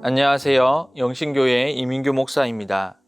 안녕하세요. 영신교회 이민규 목사입니다.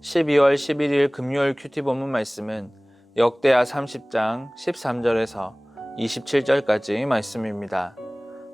12월 11일 금요일 큐티 본문 말씀은 역대하 30장 13절에서 27절까지 말씀입니다.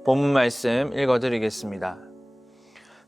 본문 말씀 읽어드리겠습니다.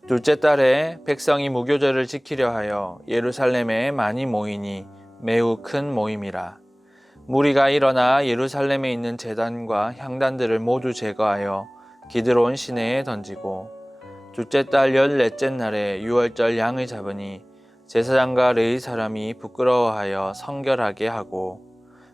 둘째 달에 백성이 무교절을 지키려 하여 예루살렘에 많이 모이니 매우 큰 모임이라. 무리가 일어나 예루살렘에 있는 재단과 향단들을 모두 제거하여 기드론 시내에 던지고 둘째 달 열넷째 날에 유월절 양을 잡으니 제사장과 레위 사람이 부끄러워하여 성결하게 하고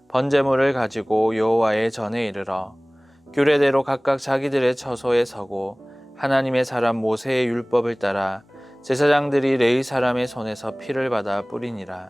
번제물을 가지고 여호와의 전에 이르러 규례대로 각각 자기들의 처소에 서고 하나님의 사람 모세의 율법을 따라 제사장들이 레위 사람의 손에서 피를 받아 뿌리니라.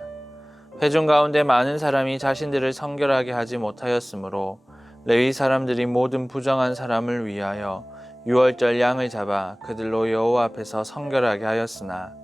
회중 가운데 많은 사람이 자신들을 성결하게 하지 못하였으므로 레위 사람들이 모든 부정한 사람을 위하여 유월절 양을 잡아 그들로 여호와 앞에서 성결하게 하였으나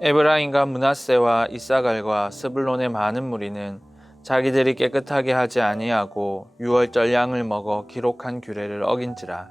에브라임과 문하세와 이사갈과 스불론의 많은 무리는 자기들이 깨끗하게 하지 아니하고 유월절 양을 먹어 기록한 규례를 어긴지라.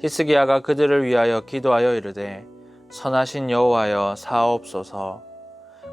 히스기야가 그들을 위하여 기도하여 이르되 선하신 여호와여 사옵소서.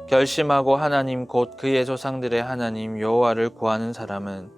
결심하고 하나님 곧 그의 조상들의 하나님 여호와를 구하는 사람은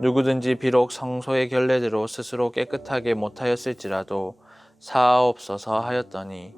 누구든지 비록 성소의 결례대로 스스로 깨끗하게 못하였을지라도 사하옵소서 하였더니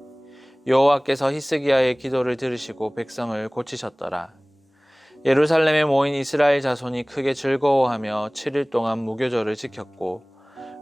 여호와께서 히스기야의 기도를 들으시고 백성을 고치셨더라. 예루살렘에 모인 이스라엘 자손이 크게 즐거워하며 7일 동안 무교절을 지켰고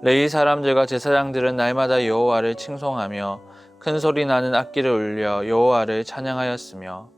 레위 사람들과 제사장들은 날마다 여호와를 칭송하며 큰 소리 나는 악기를 울려 여호와를 찬양하였으며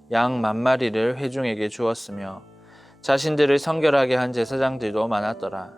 양 만 마리를 회중에게 주었으며 자신들을 성결하게 한 제사장들도 많았더라.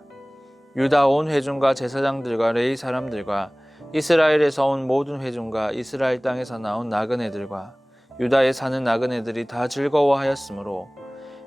유다 온 회중과 제사장들과 레이 사람들과 이스라엘에서 온 모든 회중과 이스라엘 땅에서 나온 나그네들과 유다에 사는 나그네들이 다 즐거워하였으므로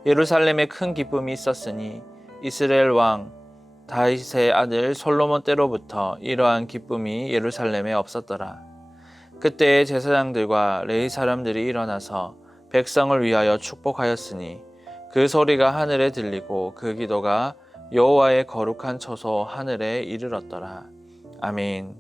예루살렘에 큰 기쁨이 있었으니 이스라엘 왕 다윗의 아들 솔로몬 때로부터 이러한 기쁨이 예루살렘에 없었더라. 그때의 제사장들과 레이 사람들이 일어나서 백성을 위하여 축복하였으니 그 소리가 하늘에 들리고 그 기도가 여호와의 거룩한 처소 하늘에 이르렀더라. 아멘.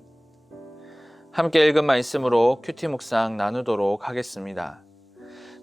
함께 읽은 말씀으로 큐티 묵상 나누도록 하겠습니다.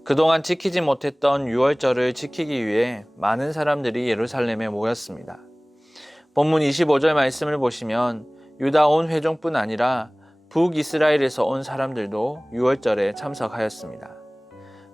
그동안 지키지 못했던 유월절을 지키기 위해 많은 사람들이 예루살렘에 모였습니다. 본문 25절 말씀을 보시면 유다 온 회중뿐 아니라 북이스라엘에서 온 사람들도 유월절에 참석하였습니다.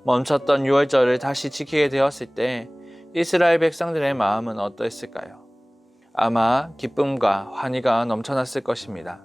멈췄던 유월절을 다시 지키게 되었을 때 이스라엘 백성들의 마음은 어떠했을까요? 아마 기쁨과 환희가 넘쳐났을 것입니다.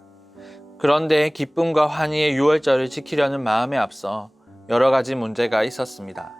그런데 기쁨과 환희의 유월절을 지키려는 마음에 앞서 여러 가지 문제가 있었습니다.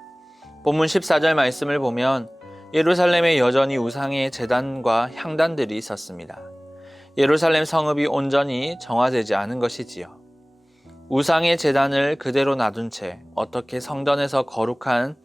본문 14절 말씀을 보면 예루살렘에 여전히 우상의 재단과 향단들이 있었습니다. 예루살렘 성읍이 온전히 정화되지 않은 것이지요. 우상의 재단을 그대로 놔둔 채 어떻게 성전에서 거룩한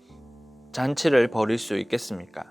잔치를 벌일 수 있겠습니까?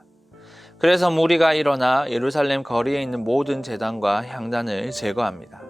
그래서 무리가 일어나 예루살렘 거리에 있는 모든 재단과 향단을 제거합니다.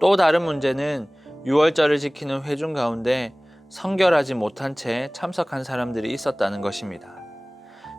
또 다른 문제는 유월절을 지키는 회중 가운데 성결하지 못한 채 참석한 사람들이 있었다는 것입니다.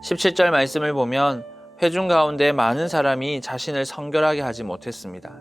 17절 말씀을 보면 회중 가운데 많은 사람이 자신을 성결하게 하지 못했습니다.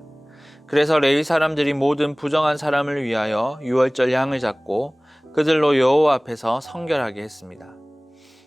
그래서 레위 사람들이 모든 부정한 사람을 위하여 유월절 양을 잡고 그들로 여호와 앞에서 성결하게 했습니다.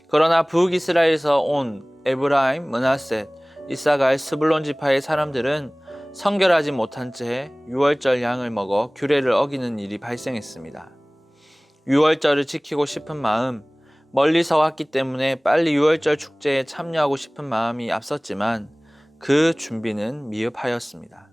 그러나 북이스라엘에서 온 에브라임, 문하셋, 이사갈, 스불론 지파의 사람들은 성결하지 못한 채 유월절 양을 먹어 규례를 어기는 일이 발생했습니다. 유월절을 지키고 싶은 마음, 멀리서 왔기 때문에 빨리 유월절 축제에 참여하고 싶은 마음이 앞섰지만 그 준비는 미흡하였습니다.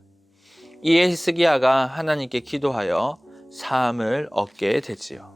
이에 히스기야가 하나님께 기도하여 사함을 얻게 되지요.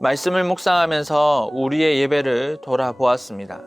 말씀을 묵상하면서 우리의 예배를 돌아보았습니다.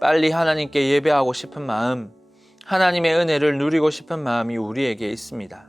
빨리 하나님께 예배하고 싶은 마음, 하나님의 은혜를 누리고 싶은 마음이 우리에게 있습니다.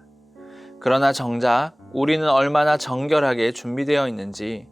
그러나 정작 우리는 얼마나 정결하게 준비되어 있는지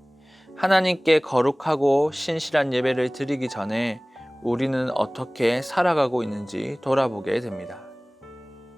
하나님께 거룩하고 신실한 예배를 드리기 전에 우리는 어떻게 살아가고 있는지 돌아보게 됩니다.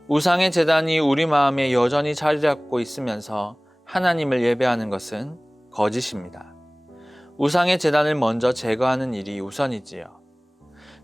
우상의 재단이 우리 마음에 여전히 자리 잡고 있으면서 하나님을 예배하는 것은 거짓입니다. 우상의 재단을 먼저 제거하는 일이 우선이지요.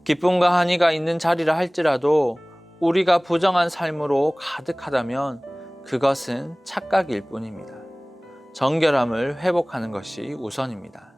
기쁨과 한의가 있는 자리라 할지라도 우리가 부정한 삶으로 가득하다면 그것은 착각일 뿐입니다. 정결함을 회복하는 것이 우선입니다.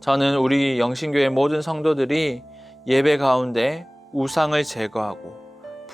저는 우리 영신교회 모든 성도들이 예배 가운데 우상을 제거하고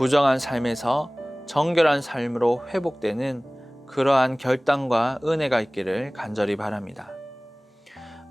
부정한 삶에서 정결한 삶으로 회복되는 그러한 결단과 은혜가 있기를 간절히 바랍니다.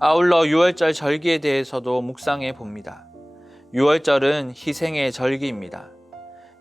아울러 6월절 절기에 대해서도 묵상해 봅니다. 6월절은 희생의 절기입니다.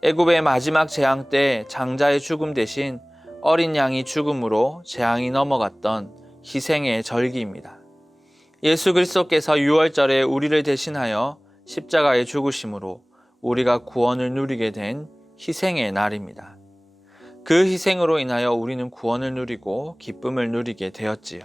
애굽의 마지막 재앙 때 장자의 죽음 대신 어린 양이 죽음으로 재앙이 넘어갔던 희생의 절기입니다. 예수 그리스도께서 6월절에 우리를 대신하여 십자가에 죽으심으로 우리가 구원을 누리게 된 희생의 날입니다. 그 희생으로 인하여 우리는 구원을 누리고 기쁨을 누리게 되었지요.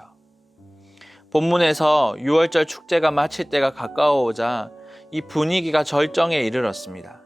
본문에서 6월절 축제가 마칠 때가 가까워오자 이 분위기가 절정에 이르렀습니다.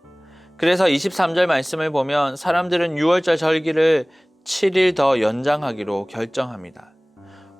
그래서 23절 말씀을 보면 사람들은 6월절 절기를 7일 더 연장하기로 결정합니다.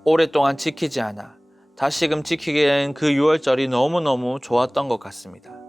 오랫동안 지키지 않아 다시금 지키기에는 그 6월절이 너무너무 좋았던 것 같습니다.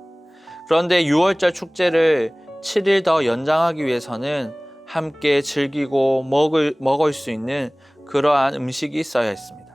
그런데 6월절 축제를 7일 더 연장하기 위해서는 함께 즐기고 먹을, 먹을 수 있는 그러한 음식이 있어야 했습니다.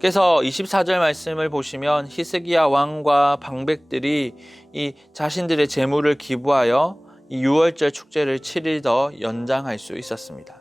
그래서 24절 말씀을 보시면 히스기야 왕과 방백들이 이 자신들의 재물을 기부하여 이 6월절 축제를 7일 더 연장할 수 있었습니다.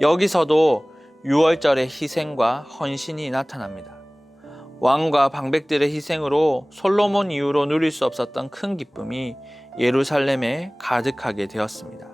여기서도 6월절의 희생과 헌신이 나타납니다. 왕과 방백들의 희생으로 솔로몬 이후로 누릴 수 없었던 큰 기쁨이 예루살렘에 가득하게 되었습니다.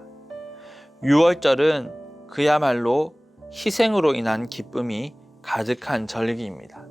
6월절은 그야말로 희생으로 인한 기쁨이 가득한 절기입니다.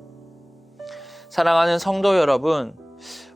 사랑하는 성도 여러분,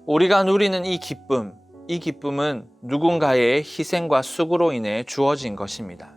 우리가 누리는 이 기쁨, 이 기쁨은 누군가의 희생과 수고로 인해 주어진 것입니다.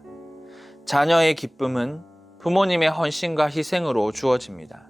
자녀의 기쁨은 부모님의 헌신과 희생으로 주어집니다.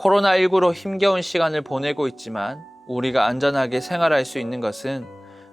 코로나19로 힘겨운 시간을 보내고 있지만 우리가 안전하게 생활할 수 있는 것은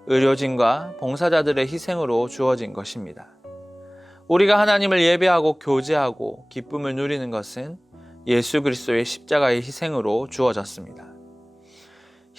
의료진과 봉사자들의 희생으로 주어진 것입니다. 우리가 하나님을 예배하고 교제하고 기쁨을 누리는 것은 예수 그리스도의 십자가의 희생으로 주어졌습니다.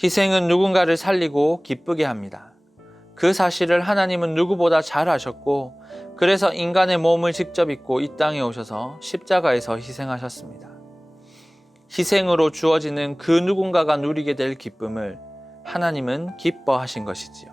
희생은 누군가를 살리고 기쁘게 합니다. 그 사실을 하나님은 누구보다 잘 아셨고, 그래서 인간의 몸을 직접 입고 이 땅에 오셔서 십자가에서 희생하셨습니다. 희생으로 주어지는 그 누군가가 누리게 될 기쁨을 하나님은 기뻐하신 것이지요.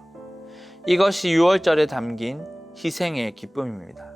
이것이 6월절에 담긴 희생의 기쁨입니다.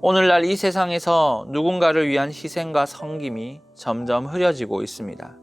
오늘날 이 세상에서 누군가를 위한 희생과 섬김이 점점 흐려지고 있습니다.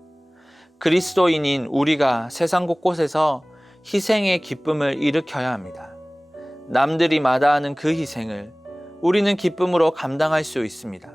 그리스도인인 우리가 세상 곳곳에서 희생의 기쁨을 일으켜야 합니다. 남들이 마다하는 그 희생을 우리는 기쁨으로 감당할 수 있습니다.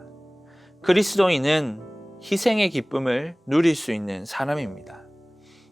그리스도인은 희생의 기쁨을 누릴 수 있는 사람입니다.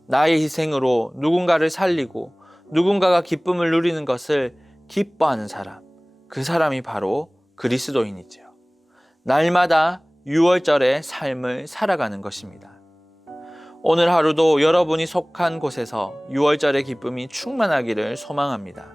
나의 희생으로 누군가를 살리고 누군가가 기쁨을 누리는 것을 기뻐하는 사람, 그 사람이 바로 그리스도인이죠. 날마다 6월절의 삶을 살아가는 것입니다. 오늘 하루도 여러분이 속한 곳에서 6월절의 기쁨이 충만하기를 소망합니다.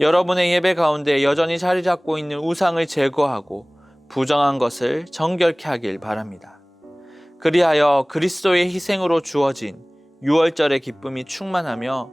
여러분의 예배 가운데 여전히 자리 잡고 있는 우상을 제거하고 부정한 것을 정결케 하길 바랍니다. 그리하여 그리스도의 희생으로 주어진 6월절의 기쁨이 충만하며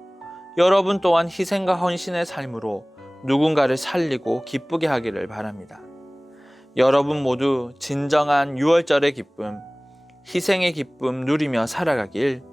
여러분 또한 희생과 헌신의 삶으로 누군가를 살리고 기쁘게 하기를 바랍니다. 여러분 모두 진정한 6월절의 기쁨, 희생의 기쁨 누리며 살아가길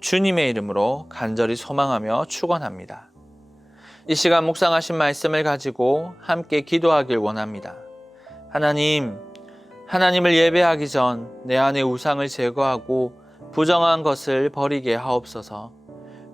주님의 이름으로 간절히 소망하며 축원합니다. 이 시간 묵상하신 말씀을 가지고 함께 기도하길 원합니다. 하나님, 하나님을 예배하기 전 내 안의 우상을 제거하고 부정한 것을 버리게 하옵소서.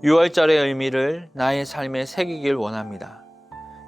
6월절의 의미를 나의 삶에 새기길 원합니다.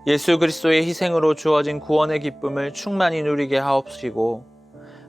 예수 그리스도의 희생으로 주어진 구원의 기쁨을 충만히 누리게 하옵시고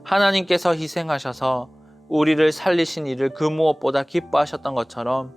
하나님께서 희생하셔서 우리를 살리신 일을 그 무엇보다 기뻐하셨던 것처럼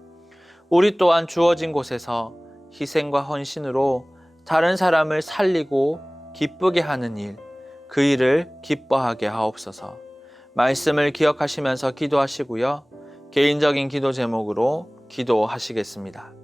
우리 또한 주어진 곳에서 희생과 헌신으로 다른 사람을 살리고 기쁘게 하는 일, 그 일을 기뻐하게 하옵소서. 말씀을 기억하시면서 기도하시고요. 개인적인 기도 제목으로 기도하시겠습니다.